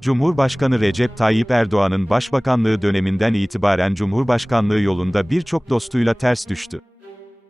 Cumhurbaşkanı Recep Tayyip Erdoğan'ın başbakanlığı döneminden itibaren Cumhurbaşkanlığı yolunda birçok dostuyla ters düştü.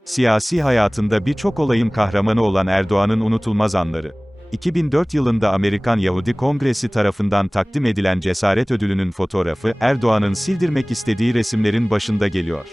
Siyasi hayatında birçok olayın kahramanı olan Erdoğan'ın unutulmaz anları. 2004 yılında Amerikan Yahudi Kongresi tarafından takdim edilen cesaret ödülünün fotoğrafı, Erdoğan'ın sildirmek istediği resimlerin başında geliyor.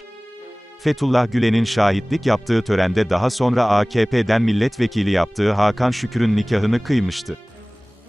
Fethullah Gülen'in şahitlik yaptığı törende daha sonra AKP'den milletvekili yaptığı Hakan Şükür'ün nikahını kıymıştı.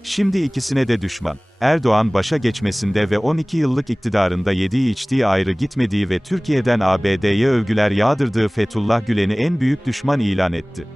Şimdi ikisine de düşman. Erdoğan başa geçmesinde ve 12 yıllık iktidarında yediği içtiği ayrı gitmediği ve Türkiye'den ABD'ye övgüler yağdırdığı Fethullah Gülen'i en büyük düşman ilan etti.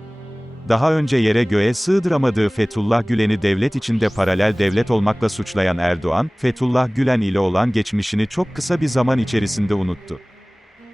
Daha önce yere göğe sığdıramadığı Fethullah Gülen'i devlet içinde paralel devlet olmakla suçlayan Erdoğan, Fethullah Gülen ile olan geçmişini çok kısa bir zaman içerisinde unuttu.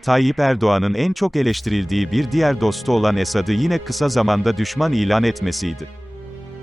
Tayyip Erdoğan'ın en çok eleştirildiği bir diğer dostu olan Esad'ı yine kısa zamanda düşman ilan etmesiydi.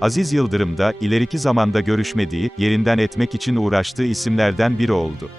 Aziz Yıldırım da, ileriki zamanda görüşmediği, yerinden etmek için uğraştığı isimlerden biri oldu.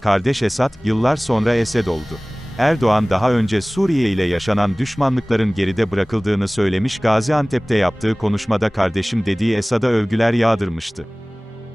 Kardeş Esad, yıllar sonra Esed oldu. Erdoğan daha önce Suriye ile yaşanan düşmanlıkların geride bırakıldığını söylemiş Gaziantep'te yaptığı konuşmada kardeşim dediği Esad'a övgüler yağdırmıştı.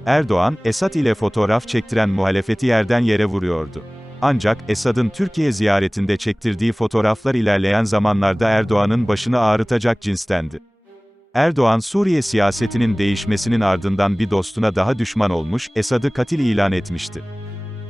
Erdoğan, Esad ile fotoğraf çektiren muhalefeti yerden yere vuruyordu. Ancak, Esad'ın Türkiye ziyaretinde çektirdiği fotoğraflar ilerleyen zamanlarda Erdoğan'ın başını ağrıtacak cinstendi. Erdoğan Suriye siyasetinin değişmesinin ardından bir dostuna daha düşman olmuş, Esad'ı katil ilan etmişti.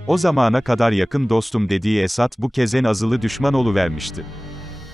O zamana kadar yakın dostum dediği Esad bu kez en azılı düşman oluvermişti.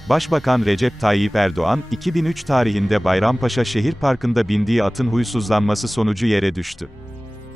Başbakan Recep Tayyip Erdoğan, 2003 tarihinde Bayrampaşa Şehir Parkı'nda bindiği atın huysuzlanması sonucu yere düştü.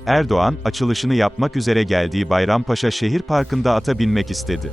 Erdoğan, açılışını yapmak üzere geldiği Bayrampaşa Şehir Parkı'nda ata binmek istedi.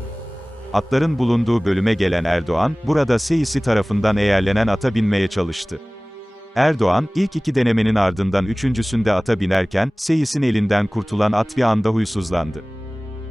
Atların bulunduğu bölüme gelen Erdoğan, burada seyisi tarafından eğerlenen ata binmeye çalıştı. Erdoğan, ilk iki denemenin ardından üçüncüsünde ata binerken, seyisin elinden kurtulan at bir anda huysuzlandı.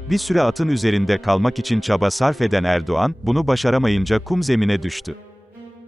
Bir süre atın üzerinde kalmak için çaba sarf eden Erdoğan, bunu başaramayınca kum zemine düştü.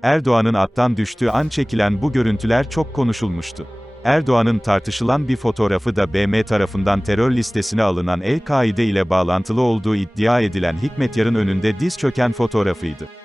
Erdoğan'ın attan düştüğü an çekilen bu görüntüler çok konuşulmuştu. Erdoğan'ın tartışılan bir fotoğrafı da BM tarafından terör listesine alınan El-Kaide ile bağlantılı olduğu iddia edilen Hikmet Yar'ın önünde diz çöken fotoğrafıydı.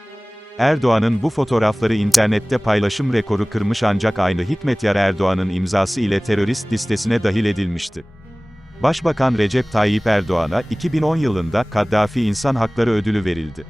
Erdoğan'ın bu fotoğrafları internette paylaşım rekoru kırmış ancak aynı Hikmet Yar Erdoğan'ın imzası ile terörist listesine dahil edilmişti. Başbakan Recep Tayyip Erdoğan'a 2010 yılında Kaddafi İnsan Hakları Ödülü verildi.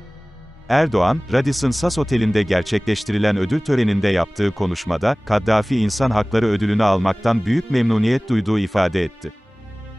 Erdoğan, Radisson Sas Oteli'nde gerçekleştirilen ödül töreninde yaptığı konuşmada, Kaddafi İnsan Hakları Ödülünü almaktan büyük memnuniyet duyduğu ifade etti.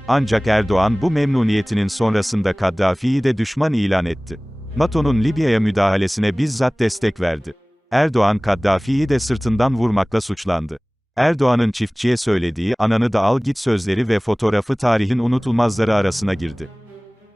Ancak Erdoğan bu memnuniyetinin sonrasında Kaddafi'yi de düşman ilan etti. NATO'nun Libya'ya müdahalesine bizzat destek verdi. Erdoğan Kaddafi'yi de sırtından vurmakla suçlandı. Erdoğan'ın çiftçiye söylediği "ananı da al git" sözleri ve fotoğrafı tarihin unutulmazları arasına girdi.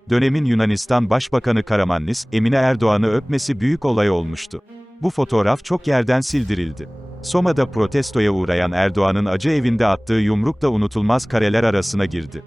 Dönemin Yunanistan Başbakanı Karamanlis, Emine Erdoğan'ı öpmesi büyük olay olmuştu. Bu fotoğraf çok yerden sildirildi. Soma'da protestoya uğrayan Erdoğan'ın acı evinde attığı yumruk da unutulmaz kareler arasına girdi.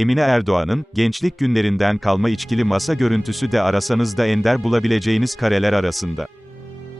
Emine Erdoğan'ın, gençlik günlerinden kalma içkili masa görüntüsü de arasanız da ender bulabileceğiniz kareler arasında.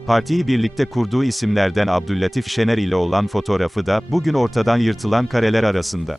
Partiyi birlikte kurduğu isimlerden Abdüllatif Şener ile olan fotoğrafı da, bugün ortadan yırtılan kareler arasında.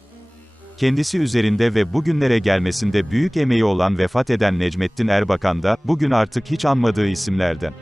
Kendisi üzerinde ve bugünlere gelmesinde büyük emeği olan vefat eden Necmettin Erbakan da, bugün artık hiç anmadığı isimlerden.